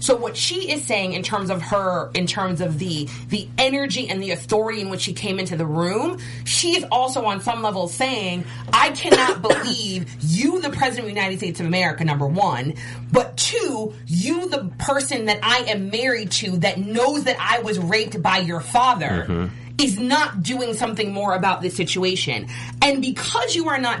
So what she is saying in terms of her, in terms of the the energy and the authority in which she came into the room, she is also on some level saying, "I cannot believe you, the president of the United States of America, number one, but two, you, the person that I am married to, that knows that I was raped by your father." Mm-hmm. Is not doing something more about this situation. And because you are not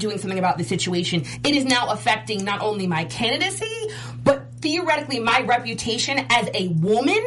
doing something about the situation, it is now affecting not only my candidacy, but theoretically my reputation as a woman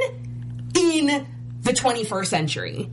in the 21st century.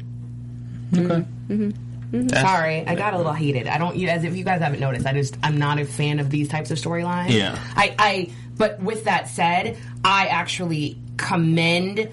Mm-hmm. Mm-hmm. That's- Sorry, I got a little heated. I don't, you- as if you guys haven't noticed, I just, I'm not a fan of these types of storylines. Yeah. I, I, but with that said, I actually commend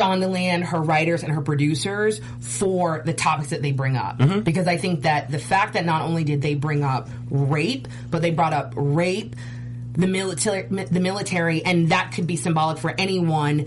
Shondaland, her writers, and her producers for the topics that they bring up. Mm-hmm. Because I think that the fact that not only did they bring up rape, but they brought up rape, the military, the military, and that could be symbolic for anyone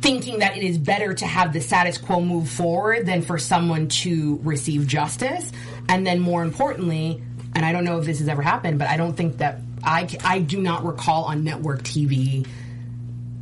thinking that it is better to have the status quo move forward than for someone to receive justice. And then more importantly, and I don't know if this has ever happened, but I don't think that I, I do not recall on network TV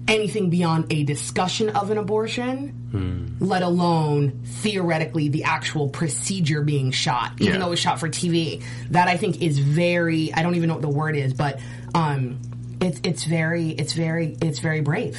anything beyond a discussion of an abortion, let alone theoretically the actual procedure being shot, even Yeah. though it was shot for TV. That I think is very, I don't even know what the word is, but um, it's it's very, it's very, it's very brave.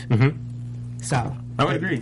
So I would agree.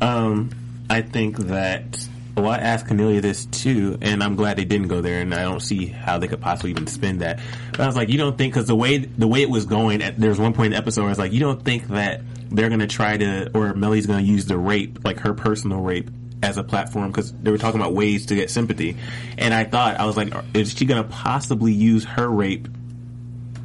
Um, I think that. Well, I asked Cornelia this too, and I'm glad they didn't go there, and I don't see how they could possibly even spend that. But I was like, you don't think because the way the way it was going, at, there was one point in the episode where I was like, you don't think that they're going to try to, or Mellie's going to use the rape, like her personal rape, as a platform because they were talking about ways to get sympathy, and I thought I was like, is she going to possibly use her rape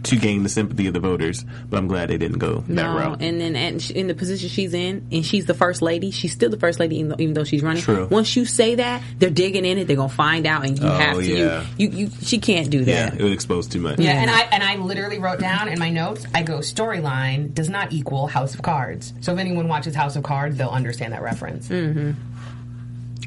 to gain the sympathy of the voters? But I'm glad they didn't go that No, route. and then and in the position she's in, and she's the first lady. She's still the first lady, even though, even though she's running. True. Once you say that, they're digging in it. They're gonna find out, and you Oh, have to. yeah. You, you, you, she can't do that. yeah, it would expose too much. Yeah, and I and I literally wrote down in my notes. I go storyline does not equal House of Cards. So if anyone watches House of Cards, they'll understand that reference. Mm-hmm.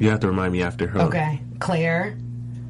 You have to remind me after her. Okay, Claire.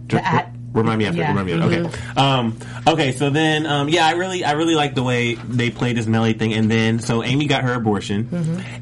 The at- remind me after. Yeah. Remind me. After. Okay. Um, okay. So then, um, yeah, I really, I really like the way they played this Mellie thing, and then so Amy got her abortion,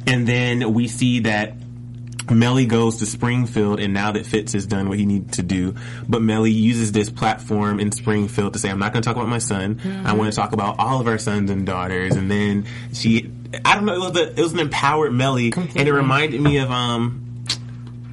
and then we see that. Mellie goes to Springfield, and now that Fitz has done what he needed to do, but Mellie uses this platform in Springfield to say, "I'm not going to talk about my son. I want to talk about all of our sons and daughters." And then she, I don't know, it was a, it was an empowered Mellie, and it reminded me of um,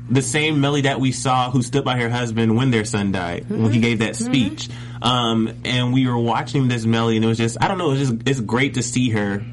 the same Mellie that we saw who stood by her husband when their son died when he gave that mm-hmm. speech. Um, and we were watching this Mellie, and it was just I don't know. It's just it's great to see her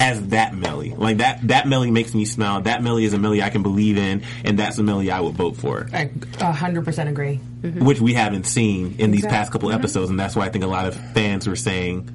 as that Mellie. Like that that Mellie makes me smile. That Mellie is a Mellie I can believe in, and that's a Mellie I would vote for. I 100% agree. Mm-hmm. Which we haven't seen in these Exact- past couple mm-hmm. episodes, and that's why I think a lot of fans were saying,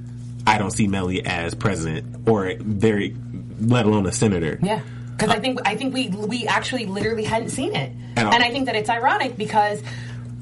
"I don't see Mellie as president or very, let alone a senator." Yeah. Because I think I think we we actually literally hadn't seen it, all. and I think that it's ironic because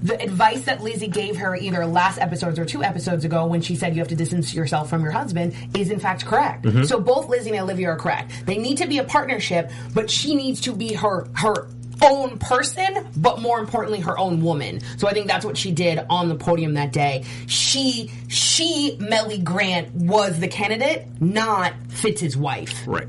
the advice that Lizzie gave her either last episodes or two episodes ago when she said you have to distance yourself from your husband is in fact correct. Mm-hmm. So both Lizzie and Olivia are correct. They need to be a partnership, but she needs to be her her own person, but more importantly, her own woman. So I think that's what she did on the podium that day. She she Mellie Grant was the candidate, not Fitz's wife. Right.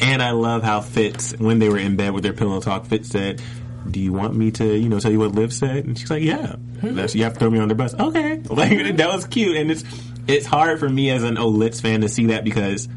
And I love how Fitz, when they were in bed with their pillow talk, Fitz said, "Do you want me to, you know, tell you what Liv said?" And she's like, "Yeah." Hmm. That's you have to throw me on the bus. Okay, like hmm. that was cute, and it's it's hard for me as an Olitz fan to see that because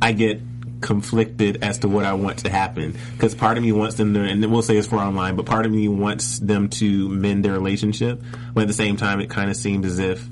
I get conflicted as to what I want to happen because part of me wants them to, and we'll say it's for online, but part of me wants them to mend their relationship, but at the same time, it kind of seems as if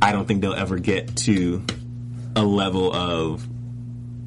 I don't think they'll ever get to a level of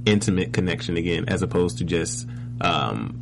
intimate connection again, as opposed to just um,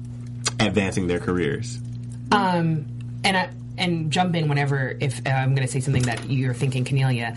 advancing their careers. Um, and I and jump in whenever if uh, I'm going to say something that you're thinking, Cornelia.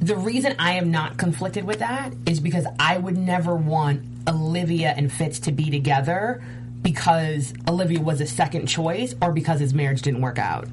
The reason I am not conflicted with that is because I would never want Olivia and Fitz to be together because Olivia was a second choice or because his marriage didn't work out.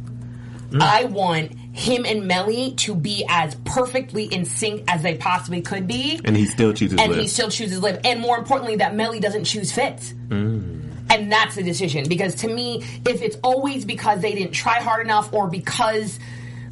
I want him and Mellie to be as perfectly in sync as they possibly could be And he still chooses and Liv. he still chooses Liv. And more importantly, that Mellie doesn't choose Fitz. Mm. And that's the decision. Because to me, if it's always because they didn't try hard enough or because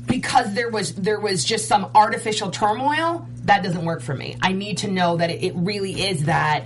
because there was there was just some artificial turmoil, that doesn't work for me. I need to know that it, it really is that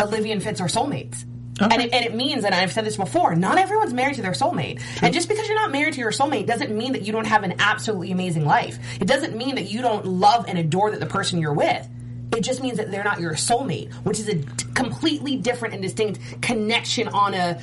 Olivia and Fitz are soulmates. And, it, and it means, and I've said this before, not everyone's married to their soulmate. And just because you're not married to your soulmate doesn't mean that you don't have an absolutely amazing life. It doesn't mean that you don't love and adore that the person you're with. It just means that they're not your soulmate, which is a t- completely different and distinct connection on a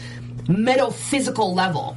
metaphysical level.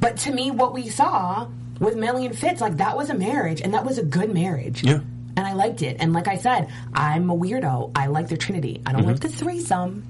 But to me, what we saw with Mellie and Fitz, like that was a marriage, and that was a good marriage. Yeah. And I liked it. And like I said, I'm a weirdo. I like the Trinity. I don't mm-hmm. like the threesome,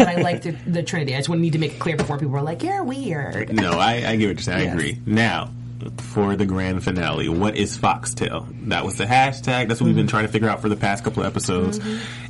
I like the, the Trinity. I just want to need to make it clear before people are like, "You're weird." no, I, I get what you're saying. I Yes. agree. Now, for the grand finale, what is Foxtail? That was the hashtag. That's what we've been trying to figure out for the past couple of episodes.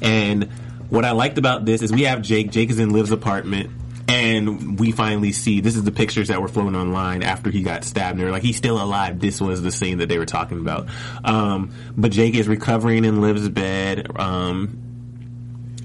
And what I liked about this is we have Jake. Jake is in Liv's apartment. And we finally see this is the pictures that were floating online after he got stabbed. And like, he's still alive. This was the scene that they were talking about. Um, but Jake is recovering in Liv's bed. Um,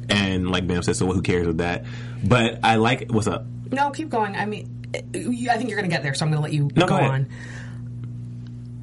and like Bam said, so who cares with that? But I like what's up. No, keep going. I mean, I think you're going to get there, so I'm going to let you No, go go on.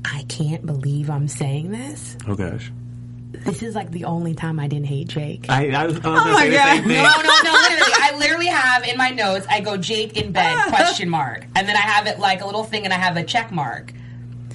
I can't believe I'm saying this. Oh gosh. This is like the only time I didn't hate Jake. I, I was, I was gonna oh, my God. No, no, no, literally. I literally have in my notes, I go Jake in bed, question mark. And then I have it like a little thing and I have a check mark.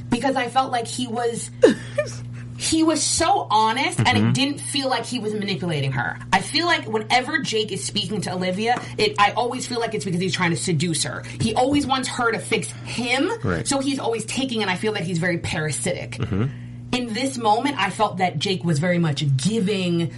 Because I felt like he was he was so honest and it mm-hmm. didn't feel like he was manipulating her. I feel like whenever Jake is speaking to Olivia, it I always feel like it's because he's trying to seduce her. He always wants her to fix him. Right. So he's always taking and I feel that he's very parasitic. Mm-hmm. In this moment, I felt that Jake was very much giving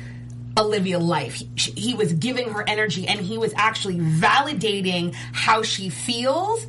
Olivia life. He, he was giving her energy and he was actually validating how she feels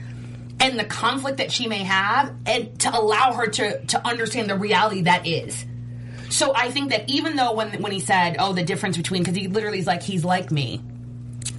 and the conflict that she may have and to allow her to, to understand the reality that is. So I think that even though when when he said, "Oh, the difference between," because he literally is like, "He's like me,"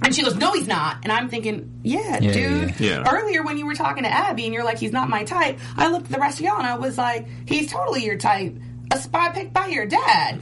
and she goes, "No, he's not," and I'm thinking, "Yeah, Yeah, dude." yeah, yeah. Earlier when you were talking to Abby and you're like, "He's not my type," I looked at the rest of y'all and I was like, "He's totally your type." A spy picked by your dad.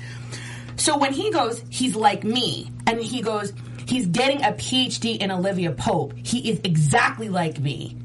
So when he goes, he's like me, and he goes, he's getting a PhD in Olivia Pope. He is exactly like me.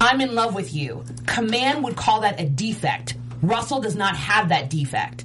I'm in love with you. Command would call that a defect. Russell does not have that defect.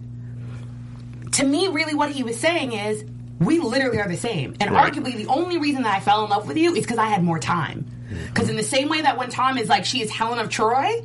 To me, really, what he was saying is, we literally are the same. And Right. arguably, the only reason that I fell in love with you is because I had more time. Mm-hmm. Because in the same way that when Tom is like, she is Helen of Troy,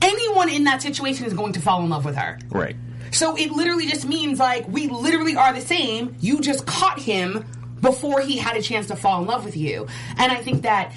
anyone in that situation is going to fall in love with her. Right. So it literally just means like we literally are the same. You just caught him before he had a chance to fall in love with you. And I think that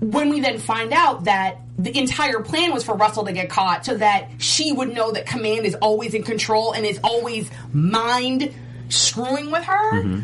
when we then find out that the entire plan was for Russell to get caught so that she would know that command is always in control and is always mind screwing with her. Mm-hmm.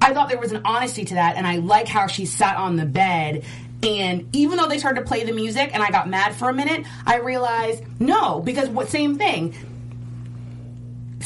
I thought there was an honesty to that, and I like how she sat on the bed. And even though they started to play the music and I got mad for a minute, I realized no, because what same thing.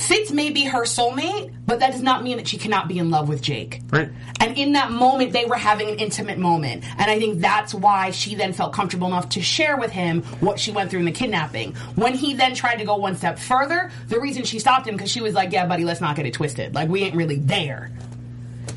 Fitz may be her soulmate, but that does not mean that she cannot be in love with Jake. Right. And in that moment, they were having an intimate moment. And I think that's why she then felt comfortable enough to share with him what she went through in the kidnapping. When he then tried to go one step further, the reason she stopped him, because she was like, yeah, buddy, let's not get it twisted. Like, we ain't really there.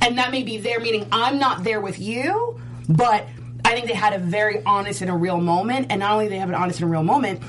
And that may be there, meaning I'm not there with you, but I think they had a very honest and a real moment. And not only they have an honest and a real moment,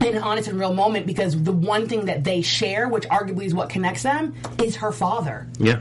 an honest and real moment because the one thing that they share, which arguably is what connects them, is her father. Yeah.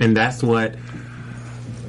And that's what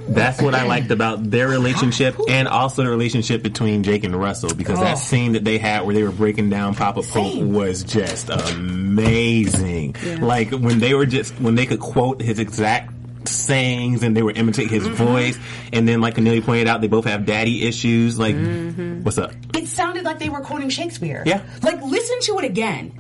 that's what I liked about their relationship and also the relationship between Jake and Russell because that Oh. scene that they had where they were breaking down Papa Pope was just amazing. Like when they were just when they could quote his exact sayings and they would imitate his mm-hmm. voice and then like Cornelia pointed out they both have daddy issues like mm-hmm. what's up It sounded like they were quoting Shakespeare. Yeah. Like, listen to it again.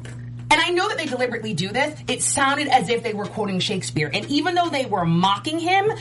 And I know that they deliberately do this. It sounded as if they were quoting Shakespeare. And even though they were mocking him,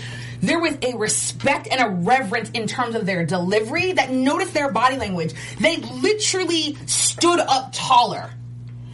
there was a respect and a reverence in terms of their delivery that noticed their body language. They literally stood up taller.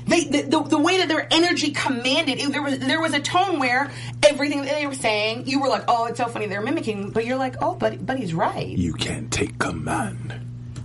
They, the, the, the way that their energy commanded, it, there was there was a tone where everything that they were saying, you were like, oh, it's so funny they're mimicking, but you're like, oh, but but he's right. you can't take command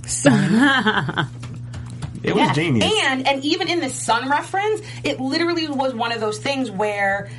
Son. it was Yeah. genius And and even in the sun reference, it literally was one of those things where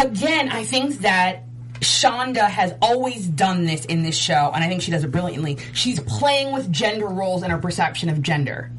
again, I think that Shonda has always done this in this show, and I think she does it brilliantly. She's playing with gender roles and her perception of gender.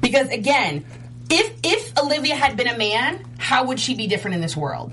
Because again, if if Olivia had been a man, how would she be different in this world?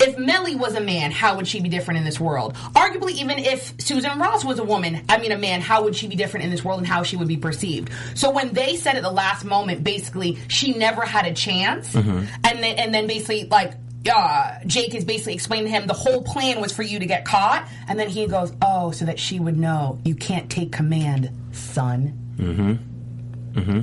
If Mellie was a man, how would she be different in this world? Arguably, even if Susan Ross was a woman, I mean a man, how would she be different in this world and how she would be perceived? So when they said at the last moment, basically, she never had a chance, and then and then basically like uh, Jake is basically explaining to him the whole plan was for you to get caught, and then he goes, "Oh, so that she would know you can't take command, son."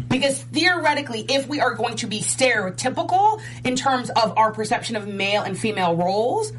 Because theoretically, if we are going to be stereotypical in terms of our perception of male and female roles,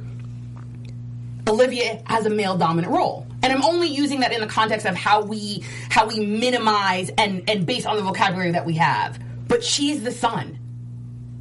Olivia has a male dominant role. And I'm only using that in the context of how we how we minimize and, and based on the vocabulary that we have. But she's the son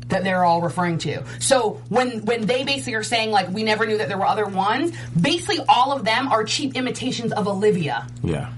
that they're all referring to. So when when they basically are saying like we never knew that there were other ones, basically all of them are cheap imitations of Olivia. Yeah.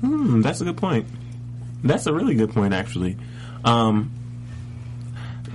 Hmm, that's a good point. That's a really good point, actually. Um,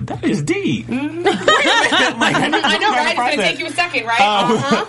that is deep. Wait a minute, like, I know, right? It's gonna take you a second, right? uh-huh.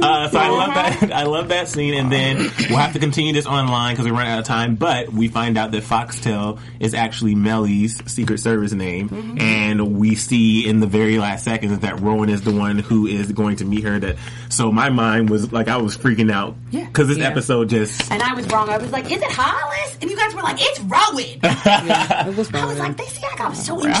Uh, so I love that. I love that scene, and then we'll have to continue this online because we run out of time. But we find out that Foxtail is actually Mellie's Secret Service name, Mm-hmm. and we see in the very last seconds that Rowan is the one who is going to meet her. That so my mind was like I was freaking out Yeah. because this Yeah. episode just And I was wrong. I was like, "Is it Hollis?" And you guys were like, "It's Rowan." It was I was like, "They see, I was so I was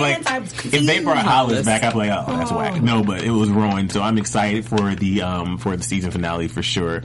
like. I was if they brought Hollis back, I'd be like, oh, that's whack. No, but it was Rowan, so I'm excited for the um for the season finale for sure.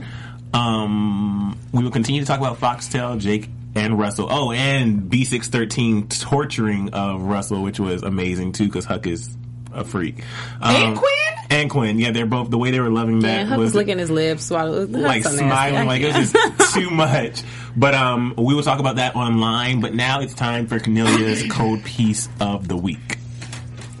Um, we will continue to talk about Foxtail, Jake, and Russell. Oh, and B613 torturing of Russell, which was amazing too, because Huck is a freak. Um, And Quinn? And Quinn, yeah, they're both the way they were loving that and Huck was was licking his lips, swallow, like smiling, like it was just too much. But um, we will talk about that online. But now it's time for Cornelia's code piece of the week.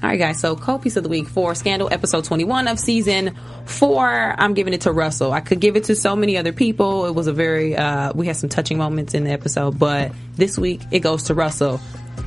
All right, guys. So, cold piece of the week for Scandal, episode twenty-one of season four. I'm giving it to Russell. I could give it to so many other people. It was a very uh, we had some touching moments in the episode, but this week it goes to Russell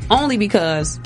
only because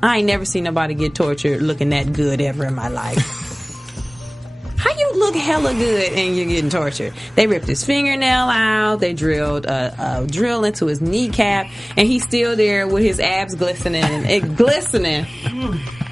I ain't never seen nobody get tortured looking that good ever in my life. How you look hella good and you're getting tortured? They ripped his fingernail out. They drilled a, a drill into his kneecap, and he's still there with his abs glistening, and glistening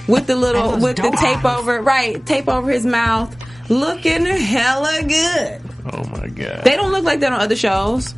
with the little with the tape eyes. over right tape over his mouth, looking hella good. Oh my god! They don't look like that on other shows.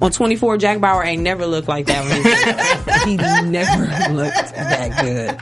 On 24, Jack Bauer ain't never looked like that. When he, he never looked that good.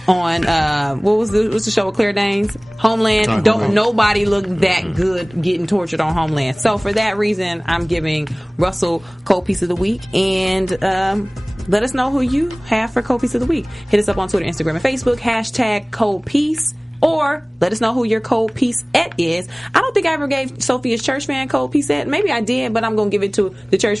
on uh, what was the what's the show with Claire Danes? Homeland. Sorry, Don't Homeland. nobody look that good getting tortured on Homeland. So for that reason, I'm giving Russell cold piece of the week and. Um, let us know who you have for cold piece of the week. Hit us up on Twitter, Instagram, and Facebook. Hashtag cold piece. Or let us know who your cold piece at is. I don't think I ever gave Sophia's church fan cold piece at. Maybe I did, but I'm gonna give it to the church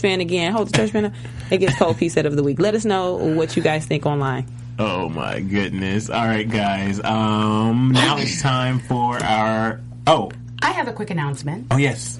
fan again. Hold the church fan. up. It gets cold piece at of the week. Let us know what you guys think online. Oh my goodness. All right, guys. Um, now it's time for our. Oh, I have a quick announcement. oh yes.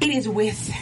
It is with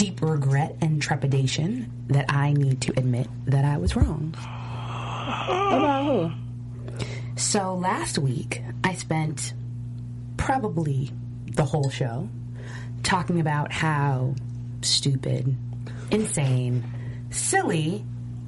deep regret and trepidation that I need to admit that I was wrong. About who? So last week, I spent probably the whole show talking about how stupid, insane, silly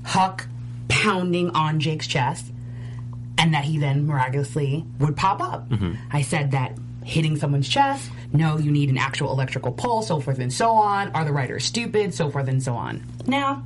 Huck pounding on Jake's chest, and that he then miraculously would pop up. Mm-hmm. I said that hitting someone's chest, no, you need an actual electrical pulse, so forth and so on. Are the writers stupid, so forth and so on. Now,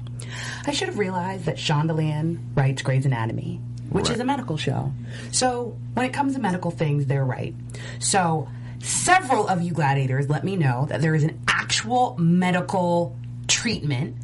I should have realized that Shondaland writes Grey's Anatomy, which is a medical show. So when it comes to medical things, they're right. So several of you gladiators let me know that there is an actual medical treatment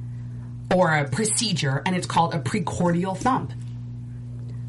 or a procedure, and it's called a precordial thump.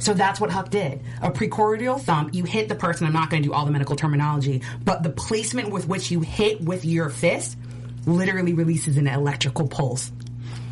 So that's what Huck did. A precordial thump, you hit the person. I'm not going to do all the medical terminology, but the placement with which you hit with your fist literally releases an electrical pulse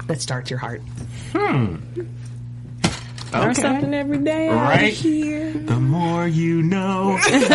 that starts your heart. Hmm. Learn Okay. something every day. out Right. here. The more you know. That's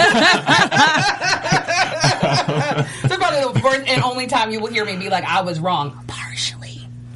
probably the first and only time you will hear me be like, I was wrong.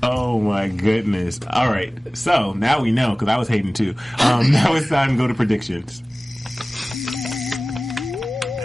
Partially. Oh my goodness. All right. So now we know because I was hating too. Um, now it's time to go to predictions.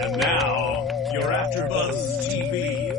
And now, your AfterBuzz TV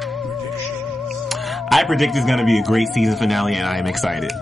predictions. I predict it's going to be a great season finale, and I am excited.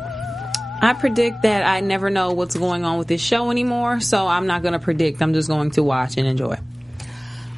I predict that I never know what's going on with this show anymore, so I'm not going to predict. I'm just going to watch and enjoy.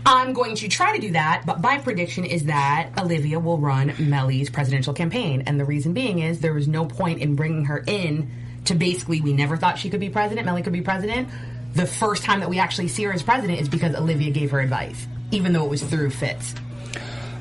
I'm going to try to do that, but my prediction is that Olivia will run Mellie's presidential campaign. And the reason being is there was no point in bringing her in to basically, we never thought she could be president, Mellie could be president. The first time that we actually see her as president is because Olivia gave her advice, even though it was through Fitz.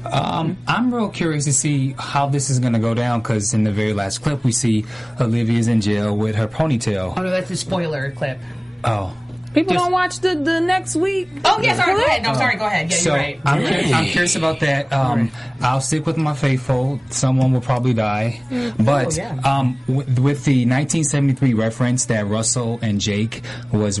Um, I'm real curious to see how this is going to go down because in the very last clip we see Olivia's in jail with her ponytail. Oh no, that's a spoiler clip. Oh, People Just- don't watch the, the next week. Oh yeah, sorry, go ahead. No, sorry, go ahead. Yeah, so you're right. I'm, curious, I'm curious about that. Um, I'll stick with my faithful. Someone will probably die, but Oh, yeah. um, w- with the 1973 reference that Russell and Jake was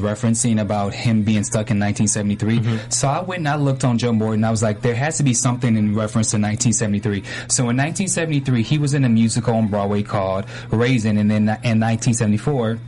referencing about him being stuck in 1973, Mm-hmm. so I went and I looked on Joe Morton. I was like, there has to be something in reference to 1973. So in 1973, he was in a musical on Broadway called Raisin, and then in 1974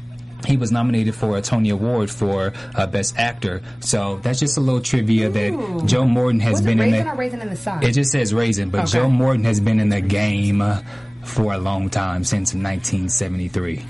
he was nominated for a Tony Award for uh, Best Actor. So that's just a little trivia that Joe Morton has Was it been in raisin the. or raisin in the sun? It just says Raisin, but Okay. Joe Morton has been in the game uh, for a long time since 1973.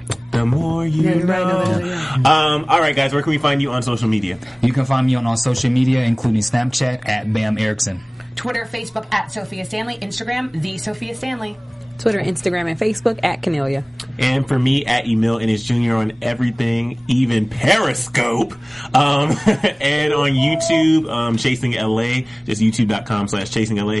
The more you you're right, know. no, no, yeah. Um, all right, guys, where can we find you on social media? You can find me on all social media, including Snapchat at Bam Erickson. Twitter, Facebook at Sophia Stanley, Instagram the Sophia Stanley. Twitter, Instagram, and Facebook at Canelia. And for me, at Emil and his Junior on everything, even Periscope. Um, and on YouTube, um, Chasing LA, just youtube.com slash Chasing LA.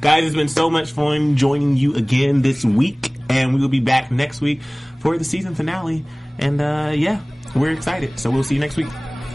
Guys, it's been so much fun joining you again this week. And we will be back next week for the season finale. And, uh, yeah, we're excited. So we'll see you next week.